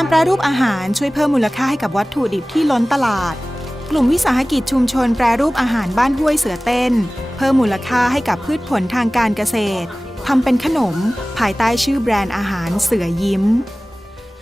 การแปรรูปอาหารช่วยเพิ่มมูลค่าให้กับวัตถุดิบที่ล้นตลาด กลุ่มวิสาหกิจชุมชนแปรรูปอาหารบ้านห้วยเสือเต้น เพิ่มมูลค่าให้กับพืชผลทางการเกษตรทำเป็นขนม ภายใต้ชื่อแบรนด์อาหารเสือยิ้ม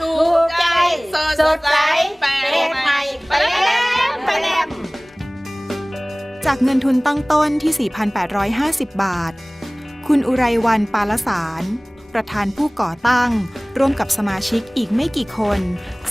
ถูกใจสดสดใสแปลกใหม่ไปแลมไปลมจากเงินทุนตั้งต้นที่ 4,850 บาท คุณอุไรวันปาลสาร ประธานผู้ก่อตั้ง ร่วมกับสมาชิกอีกไม่กี่คน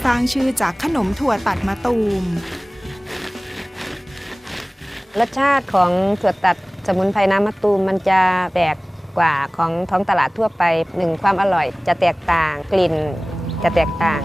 สร้างชื่อจากขนมถั่วตัดมะตูม รสชาติของถั่วตัดสมุนไพรน้ำมะตูมมันจะแปลกกว่าของท้องตลาดทั่วไปหนึ่งความอร่อยจะแตกต่างกลิ่นจะแตกต่าง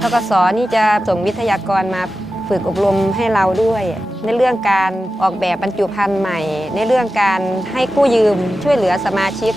ทกศนี่จะส่งวิทยากรมาฝึกอบรมให้เราด้วย ในเรื่องการออกแบบบรรจุภัณฑ์ใหม่ ในเรื่องการให้กู้ยืมช่วยเหลือสมาชิก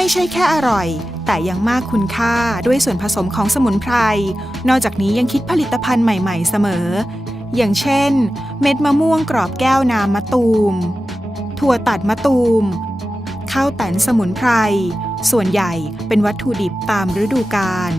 ไม่ใช่แค่อร่อย แต่ยังมากคุณค่าด้วยส่วนผสมของสมุนไพร นอกจากนี้ยังคิดผลิตภัณฑ์ใหม่ๆเสมอ อย่างเช่น เม็ดมะม่วงกรอบแก้วน้ำมะตูม ถั่วตัดมะตูม ข้าวแตนสมุนไพร ส่วนใหญ่เป็นวัตถุดิบตามฤดูกาล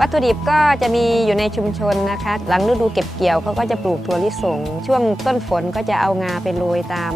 วัตถุดิบก็จะมีอยู่ในชุมชนนะคะ หลังฤดูเก็บเกี่ยวเขาก็จะปลูกถั่วลิสง ช่วงต้นฝนก็จะเอางาไปโรยตาม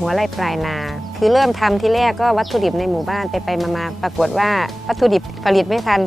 หัวไร่ปลายนา คือเริ่มทำที่แรกก็วัตถุดิบในหมู่บ้านไปไปมามาปรากฏว่าวัตถุดิบผลิตไม่ทัน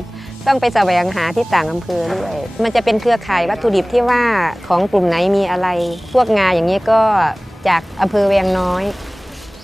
ต้องไปแสวงหาที่ต่างอำเภอด้วย มันจะเป็นเครือข่ายวัตถุดิบที่ว่าของกลุ่มไหนมีอะไร พวกงาอย่างนี้ก็จากอำเภอแวงน้อย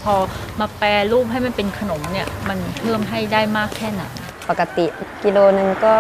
พอมาแปรรูปให้มันเป็นขนมเนี่ยมันเพิ่มให้ได้มากแค่ไหนปกติกิโลหนึ่งก็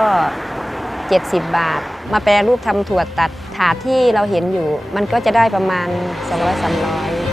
70 บาท มาแปรรูปทำถั่วตัดถาดที่เราเห็นอยู่ มันก็จะได้ประมาณ 200-300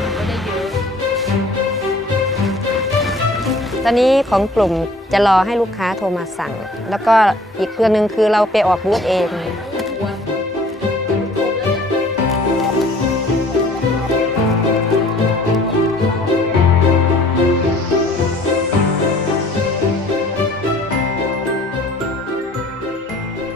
ตอนนี้ของกลุ่มจะรอให้ลูกค้าโทรมาสั่ง แล้วก็อีกเครื่องหนึ่งคือเราไปออกบูธเอง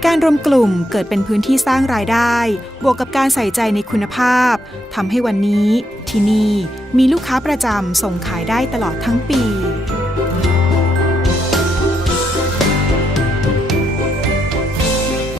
การรวมกลุ่มเกิดเป็นพื้นที่สร้างรายได้ บวกกับการใส่ใจในคุณภาพทำให้วันนี้ที่นี่มีลูกค้าประจำส่งขายได้ตลอดทั้งปี